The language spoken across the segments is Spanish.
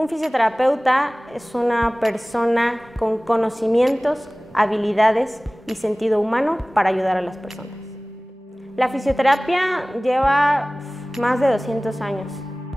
Un fisioterapeuta es una persona con conocimientos, habilidades y sentido humano para ayudar a las personas. La fisioterapia lleva más de 200 años.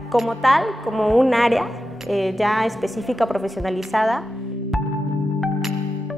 Como tal, como un área eh, ya específica, profesionalizada,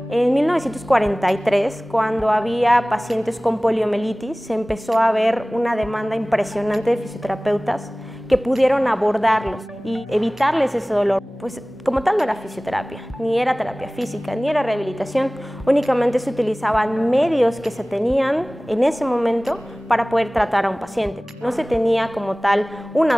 en 1943, cuando había pacientes con poliomielitis, se empezó a ver una demanda impresionante de fisioterapeutas que pudieron abordarlos y evitarles ese dolor. Pues como tal no era fisioterapia, ni era terapia física, ni era rehabilitación, únicamente se utilizaban medios que se tenían en ese momento para poder tratar a un paciente. No se tenía como tal una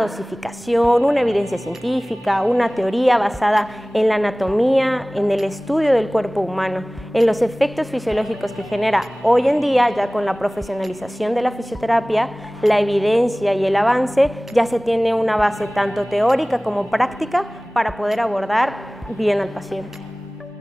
dosificación, una evidencia científica, una teoría basada en la anatomía, en el estudio del cuerpo humano, en los efectos fisiológicos que genera hoy en día, ya con la profesionalización de la fisioterapia, la evidencia y el avance, ya se tiene una base tanto teórica como práctica para poder abordar bien al paciente.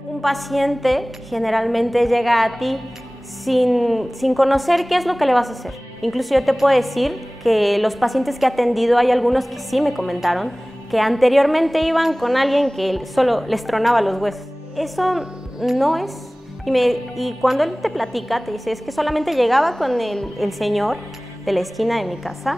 Un paciente generalmente llega a ti sin, sin conocer qué es lo que le vas a hacer. Incluso yo te puedo decir que los pacientes que he atendido, hay algunos que sí me comentaron que anteriormente iban con alguien que solo les tronaba los huesos. Eso no es. Y, cuando él te platica, te dice, es que solamente llegaba con el, el señor de la esquina de mi casa,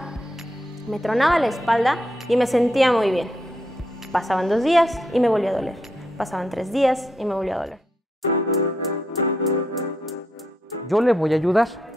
me tronaba la espalda y me sentía muy bien. Pasaban dos días y me volvió a doler. Pasaban tres días y me volvió a doler. Yo le voy a ayudar.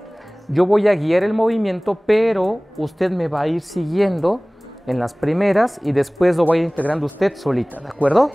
Yo voy a guiar el movimiento, pero usted me va a ir siguiendo en las primeras y después lo va a ir integrando usted solita, ¿de acuerdo?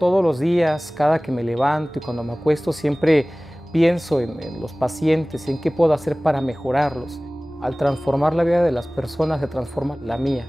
Todos los días, cada que me levanto y cuando me acuesto, siempre pienso en, los pacientes, en qué puedo hacer para mejorarlos. Al transformar la vida de las personas, se transforma la mía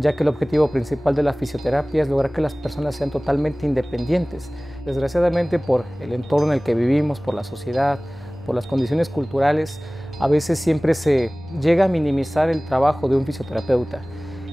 ya que el objetivo principal de la fisioterapia es lograr que las personas sean totalmente independientes. Desgraciadamente por el entorno en el que vivimos, por la sociedad, por las condiciones culturales, a veces siempre se llega a minimizar el trabajo de un fisioterapeuta,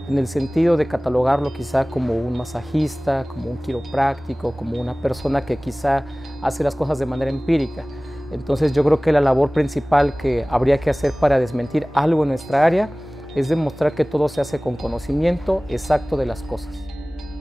en el sentido de catalogarlo quizá como un masajista, como un quiropráctico, como una persona que quizá hace las cosas de manera empírica. Entonces yo creo que la labor principal que habría que hacer para desmentir algo en nuestra área es demostrar que todo se hace con conocimiento exacto de las cosas.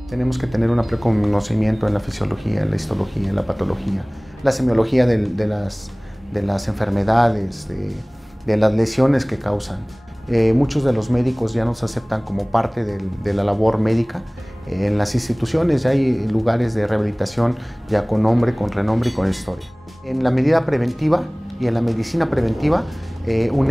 Tenemos que tener un amplio conocimiento en la fisiología, en la histología, en la patología, la semiología de, de, las, de las, enfermedades, de, las lesiones que causan. Eh, muchos de los médicos ya nos aceptan como parte de, la labor médica. Eh, en las instituciones ya hay lugares de rehabilitación ya con nombre, con renombre y con historia. En la medida preventiva y en la medicina preventiva, eh, un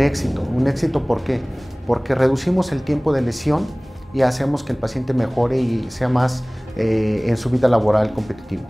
éxito. ¿Un éxito por qué? porque reducimos el tiempo de lesión y hacemos que el paciente mejore y sea más en su vida laboral competitivo.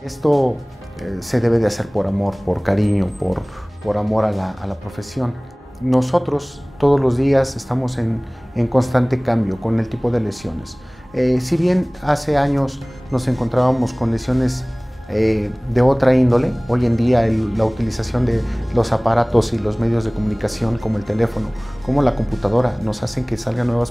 Esto eh, se debe de hacer por amor, por cariño, por, por amor a la, a la, profesión. Nosotros todos los días estamos en, en constante cambio con el tipo de lesiones. Eh, si bien hace años nos encontrábamos con lesiones eh, de otra índole. Hoy en día la utilización de los aparatos y los medios de comunicación como el teléfono, como la computadora, nos hacen que salgan nuevas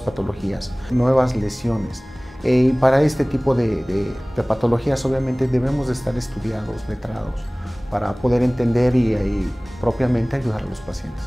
patologías, nuevas lesiones. Eh, y para este tipo de, de, de, patologías obviamente debemos de estar estudiados, letrados, para poder entender y, y propiamente ayudar a los pacientes.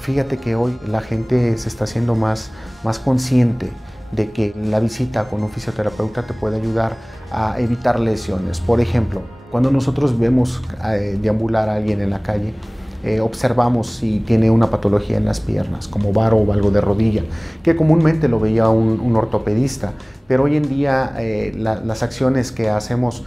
Fíjate que hoy la gente se está haciendo más, más consciente de que la visita con un fisioterapeuta te puede ayudar a evitar lesiones. Por ejemplo, cuando nosotros vemos eh, deambular a alguien en la calle, eh, observamos si tiene una patología en las piernas, como varo o algo de rodilla, que comúnmente lo veía un, ortopedista, pero hoy en día eh, la, las acciones que hacemos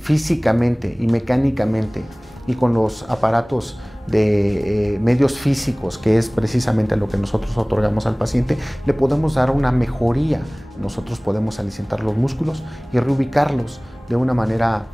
físicamente y mecánicamente y con los aparatos de eh, medios físicos, que es precisamente lo que nosotros otorgamos al paciente, le podemos dar una mejoría. Nosotros podemos alicientar los músculos y reubicarlos de una manera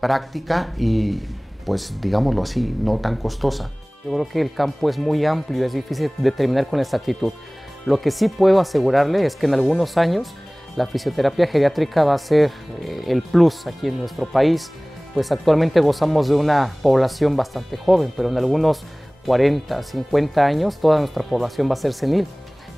práctica y, pues digámoslo así, no tan costosa. Yo creo que el campo es muy amplio, es difícil determinar con exactitud. Lo que sí puedo asegurarle es que en algunos años la fisioterapia geriátrica va a ser eh, el plus aquí en nuestro país pues actualmente gozamos de una población bastante joven, pero en algunos 40, 50 años toda nuestra población va a ser senil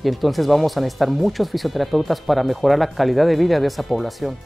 y entonces vamos a necesitar muchos fisioterapeutas para mejorar la calidad de vida de esa población.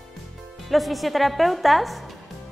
Los fisioterapeutas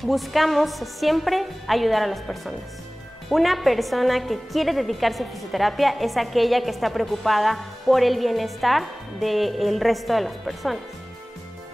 buscamos siempre ayudar a las personas. Una persona que quiere dedicarse a fisioterapia es aquella que está preocupada por el bienestar del resto de las personas.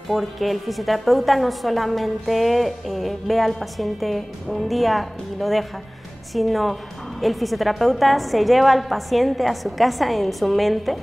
Porque el fisioterapeuta no solamente eh, ve al paciente un día y lo deja, sino el fisioterapeuta se lleva al paciente a su casa en su mente.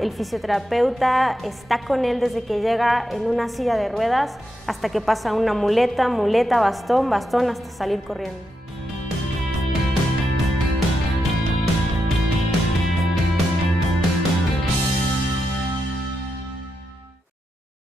El fisioterapeuta está con él desde que llega en una silla de ruedas hasta que pasa una muleta, muleta, bastón, bastón, hasta salir corriendo.